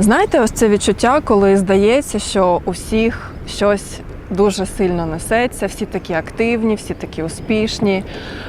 Знаєте, ось це відчуття, коли здається, що у всіх щось дуже сильно несеться, всі такі активні, всі такі успішні.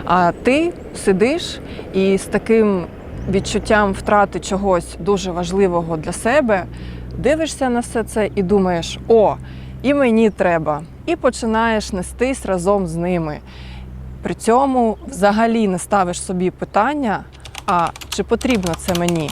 А ти сидиш і з таким відчуттям втрати чогось дуже важливого для себе дивишся на все це і думаєш: о, і мені треба. І починаєш нестись разом з ними. При цьому взагалі не ставиш собі питання, а чи потрібно це мені?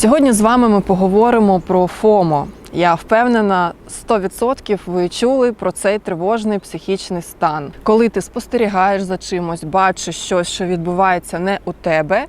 Сьогодні з вами ми поговоримо про ФОМО. Я впевнена, 100% ви чули про цей тривожний психічний стан, коли ти спостерігаєш за чимось, бачиш щось, що відбувається не у тебе,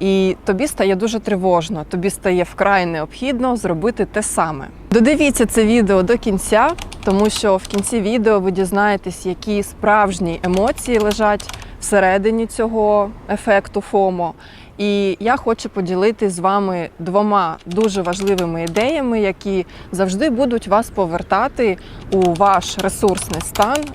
і тобі стає дуже тривожно, тобі стає вкрай необхідно зробити те саме. Додивіться це відео до кінця, тому що в кінці відео ви дізнаєтесь, які справжні емоції лежать всередині цього ефекту ФОМО. І я хочу поділити з вами двома дуже важливими ідеями, які завжди будуть вас повертати у ваш ресурсний стан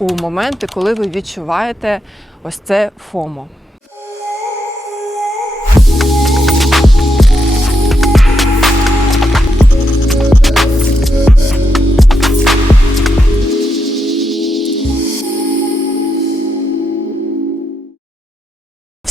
у моменти, коли ви відчуваєте ось це ФОМО.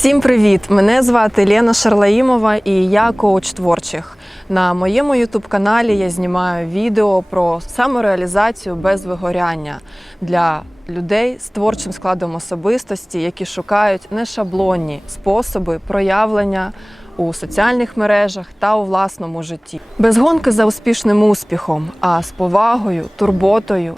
Всім привіт! Мене звати Лена Шарлаїмова і я коуч творчих. На моєму ютуб-каналі я знімаю відео про самореалізацію без вигоряння для людей з творчим складом особистості, які шукають нешаблонні способи проявлення у соціальних мережах та у власному житті. Без гонки за успішним успіхом, а з повагою, турботою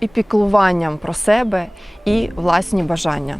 і піклуванням про себе і власні бажання.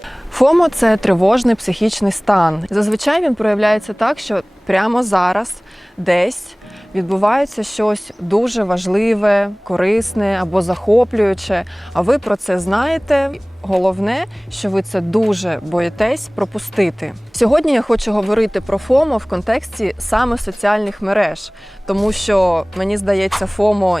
ФОМО це тривожний психічний стан. Зазвичай він проявляється так, що прямо зараз десь відбувається щось дуже важливе, корисне або захоплююче. А ви про це знаєте. Головне, що ви це дуже боїтесь пропустити. Сьогодні я хочу говорити про ФОМО в контексті саме соціальних мереж, тому що мені здається, ФОМО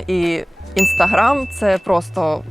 і Інстаграм це просто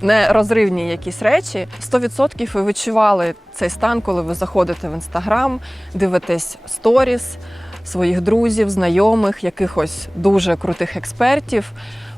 нерозривні якісь речі. 100% ви відчували цей стан, коли ви заходите в інстаграм, дивитесь сторіс своїх друзів, знайомих, якихось дуже крутих експертів,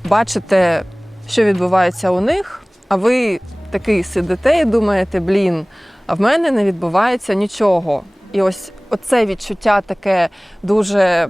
бачите, що відбувається у них, а ви такий сидите і думаєте, блін, а в мене не відбувається нічого. І ось оце відчуття таке дуже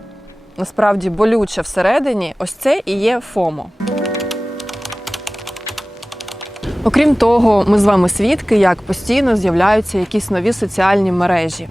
насправді болюче всередині, ось це і є ФОМО. Окрім того, ми з вами свідки, як постійно з'являються якісь нові соціальні мережі.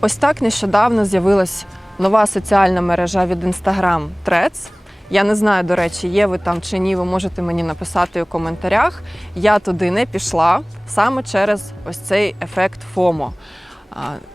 Ось так нещодавно з'явилась нова соціальна мережа від Instagram Threads. Я не знаю, до речі, є ви там чи ні, ви можете мені написати у коментарях. Я туди не пішла саме через ось цей ефект ФОМО.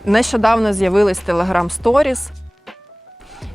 Нещодавно з'явились Telegram Stories.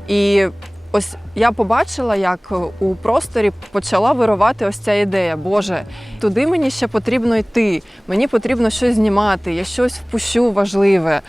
І ось я побачила, як у просторі почала вирувати ось ця ідея. Боже, туди мені ще потрібно йти, мені потрібно щось знімати, я щось впущу важливе.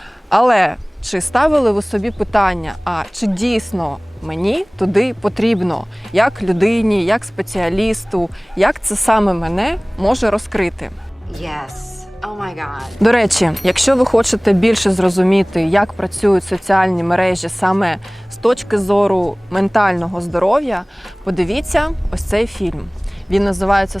Але чи ставили ви собі питання, а чи дійсно мені туди потрібно, як людині, як спеціалісту, як це саме мене може розкрити? Yes. Oh my God. До речі, якщо ви хочете більше зрозуміти, як працюють соціальні мережі саме з точки зору ментального здоров'я, подивіться ось цей фільм. Він називається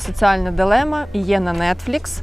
Соціальна дилема і є на Netflix.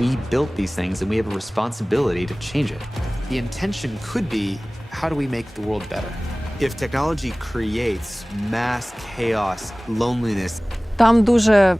We built these things and we have a responsibility to change it. The intention could be how do we make the world better? If technology creates mass chaos, loneliness, Там дуже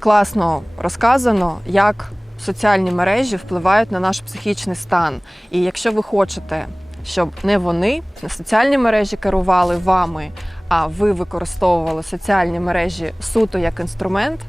класно розказано, як соціальні мережі впливають на наш психічний стан. І якщо ви хочете, щоб не вони, не соціальні мережі керували вами, а ви використовували соціальні мережі суто як інструмент,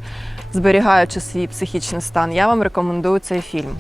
зберігаючи свій психічний стан, я вам рекомендую цей фільм.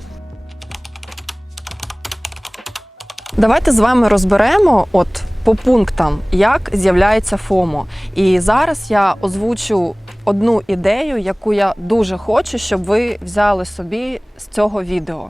Давайте з вами розберемо от по пунктам, як з'являється ФОМО. І зараз я озвучу одну ідею, яку я дуже хочу, щоб ви взяли собі з цього відео.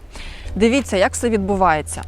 Дивіться, як все відбувається.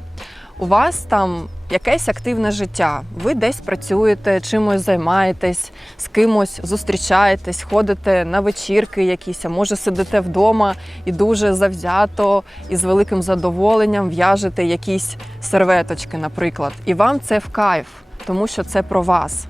У вас там якесь активне життя. Ви десь працюєте, чимось займаєтесь, з кимось зустрічаєтесь, ходите на вечірки якісь, а може сидите вдома і дуже завзято і з великим задоволенням в'яжете якісь серветочки, наприклад. І вам це в кайф. тому що це про вас.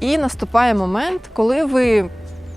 І наступає момент, коли ви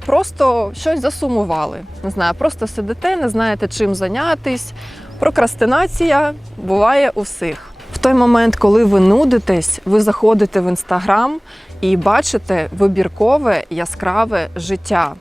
просто щось засумували. Не знаю, просто сидите, не знаєте, чим зайнятись. Прокрастинація буває у всіх. В той момент, коли ви нудитесь, ви заходите в інстаграм і бачите вибіркове яскраве життя.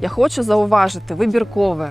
Я хочу зауважити вибіркове,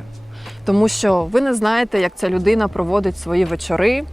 тому що ви не знаєте, як ця людина проводить свої вечори.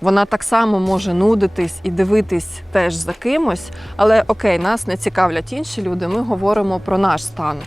Вона так само може нудитись і дивитись теж за кимось, але окей, нас не цікавлять інші люди. Ми говоримо про наш стан.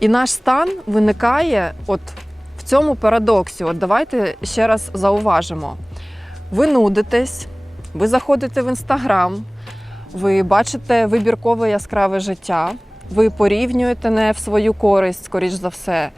І наш стан виникає от в цьому парадоксі. От давайте ще раз зауважимо. Ви нудитесь, ви заходите в інстаграм, ви бачите вибіркове яскраве життя, ви порівнюєте не в свою користь, скоріш за все.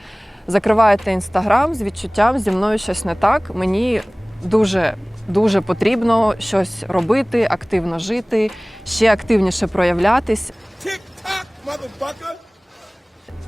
Закриваєте інстаграм з відчуттям зі мною щось не так. Мені дуже дуже потрібно щось робити, активно жити, ще активніше проявлятись.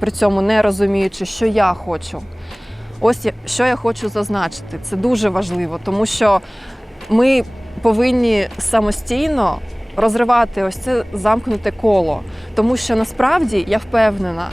При цьому не розуміючи, що я хочу. Ось що я хочу зазначити. Це дуже важливо, тому що ми повинні самостійно розривати ось це замкнуте коло. Тому що насправді я впевнена,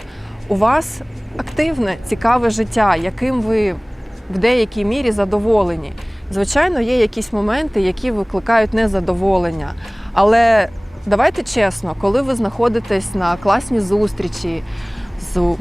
у вас активне, цікаве життя, яким ви в деякій мірі задоволені. Звичайно, є якісь моменти, які викликають незадоволення. Але давайте чесно, коли ви знаходитесь на класній зустрічі з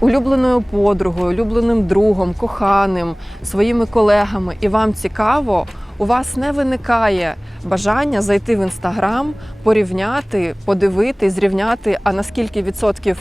улюбленою подругою, улюбленим другом, коханим, своїми колегами, і вам цікаво, у вас не виникає бажання зайти в інстаграм, порівняти, подивити, зрівняти, а наскільки відсотків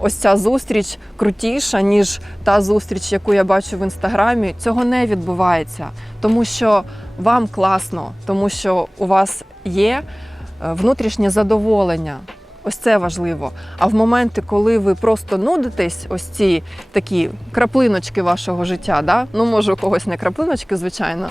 ось ця зустріч крутіша, ніж та зустріч, яку я бачу в інстаграмі, цього не відбувається, тому що вам класно, тому що у вас є е, внутрішнє задоволення. Ось це важливо. А в моменти, коли ви просто нудитесь, ось ці такі краплиночки вашого життя, да? ну може у когось не краплиночки, звичайно,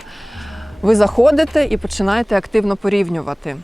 ви заходите і починаєте активно порівнювати.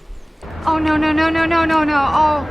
Oh no no no no no no no. Oh.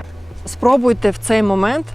Спробуйте в цей момент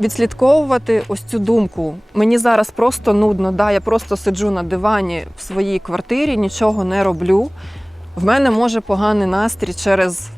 відслідковувати ось цю думку. Мені зараз просто нудно, да, я просто сиджу на дивані в своїй квартирі, нічого не роблю. В мене може поганий настрій через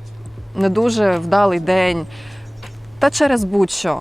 не дуже вдалий день та через будь-що.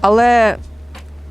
Але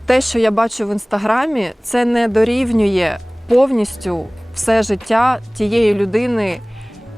те, що я бачу в інстаграмі, це не дорівнює повністю все життя тієї людини,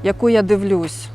яку я дивлюсь.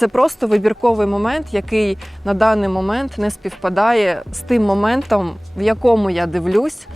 Це просто вибірковий момент, який на даний момент не співпадає з тим моментом, в якому я дивлюсь,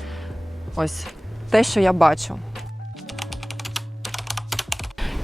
ось те, що я бачу.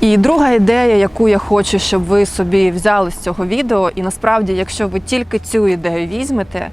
І друга ідея, яку я хочу, щоб ви собі взяли з цього відео, і насправді, якщо ви тільки цю ідею візьмете,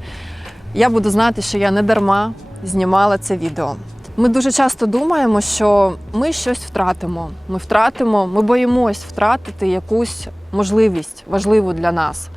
я буду знати, що я не дарма знімала це відео. Ми дуже часто думаємо, що ми щось втратимо. Ми втратимо, ми боїмось втратити якусь можливість важливу для нас.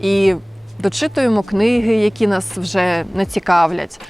І дочитуємо книги, які нас вже не цікавлять.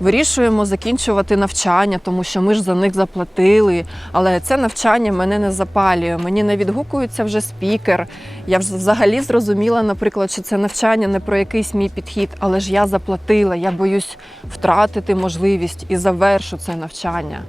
Вирішуємо закінчувати навчання, тому що ми ж за них заплатили. Але це навчання мене не запалює. Мені не відгукується вже спікер. Я вже взагалі зрозуміла, наприклад, що це навчання не про якийсь мій підхід, але ж я заплатила. Я боюсь втратити можливість і завершу це навчання.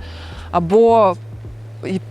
Або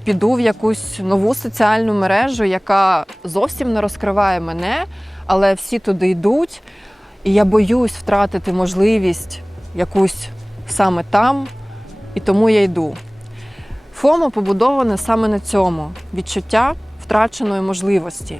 піду в якусь нову соціальну мережу, яка зовсім не розкриває мене, але всі туди йдуть. І я боюсь втратити можливість якусь саме там, і тому я йду. ФОМО побудоване саме на цьому відчуття втраченої можливості.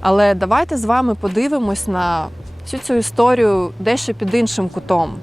Але давайте з вами подивимось на всю цю історію дещо під іншим кутом.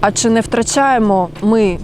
А чи не втрачаємо ми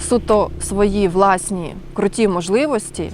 суто свої власні круті можливості,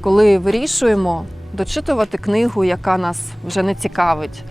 коли вирішуємо дочитувати книгу, яка нас вже не цікавить,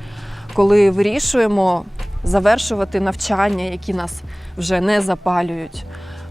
коли вирішуємо завершувати навчання, які нас вже не запалюють,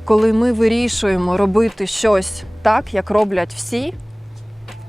коли ми вирішуємо робити щось так, як роблять всі,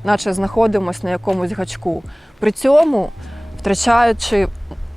наче знаходимося на якомусь гачку, при цьому втрачаючи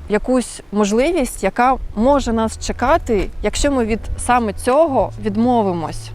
якусь можливість, яка може нас чекати, якщо ми від саме цього відмовимось.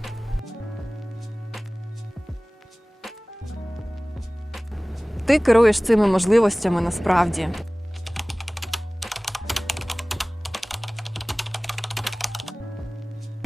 Ти керуєш цими можливостями насправді.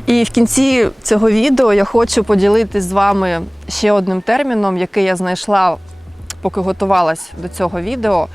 І в кінці цього відео я хочу поділитись з вами ще одним терміном, який я знайшла поки готувалась до цього відео.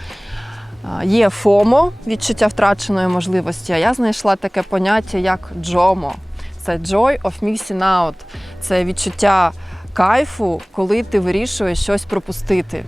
Є ФОМО відчуття втраченої можливості. А я знайшла таке поняття як джомо. Це Joy of Missing Out. Це відчуття кайфу, коли ти вирішуєш щось пропустити.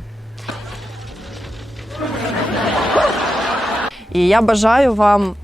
І я бажаю вам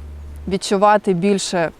відчувати більше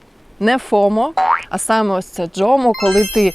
не ФОМО, а саме ось це джомо, коли ти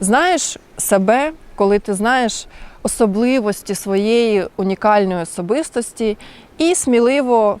знаєш себе, коли ти знаєш особливості своєї унікальної особистості і сміливо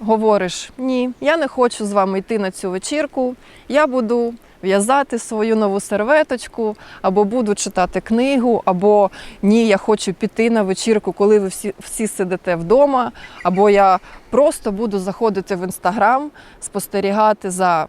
говориш: ні, я не хочу з вами йти на цю вечірку, я буду в'язати свою нову серветочку, або буду читати книгу, або ні, я хочу піти на вечірку, коли ви всі, всі сидите вдома, або я просто буду заходити в інстаграм, спостерігати за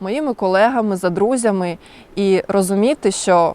моїми колегами, за друзями і розуміти, що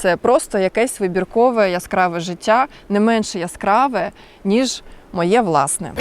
це просто якесь вибіркове яскраве життя, не менше яскраве, ніж моє власне.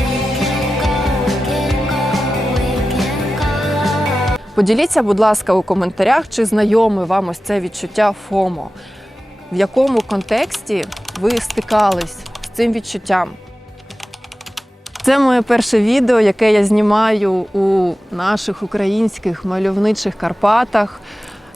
Поділіться, будь ласка, у коментарях, чи знайоме вам ось це відчуття ФОМО, в якому контексті ви стикались з цим відчуттям. Це моє перше відео, яке я знімаю у наших українських мальовничих Карпатах.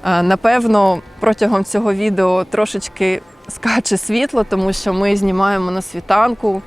Напевно, протягом цього відео трошечки скаче світло, тому що ми знімаємо на світанку,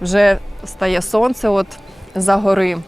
вже стає сонце от за гори.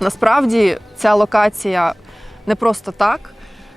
Насправді ця локація не просто так.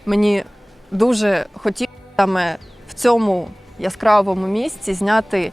Мені дуже хотілося саме в цьому яскравому місці зняти е,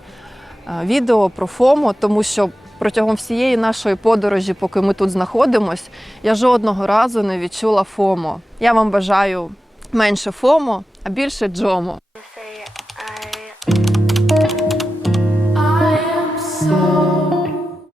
відео про ФОМО, тому що протягом всієї нашої подорожі, поки ми тут знаходимось, я жодного разу не відчула ФОМО. Я вам бажаю менше ФОМО, а більше джомо.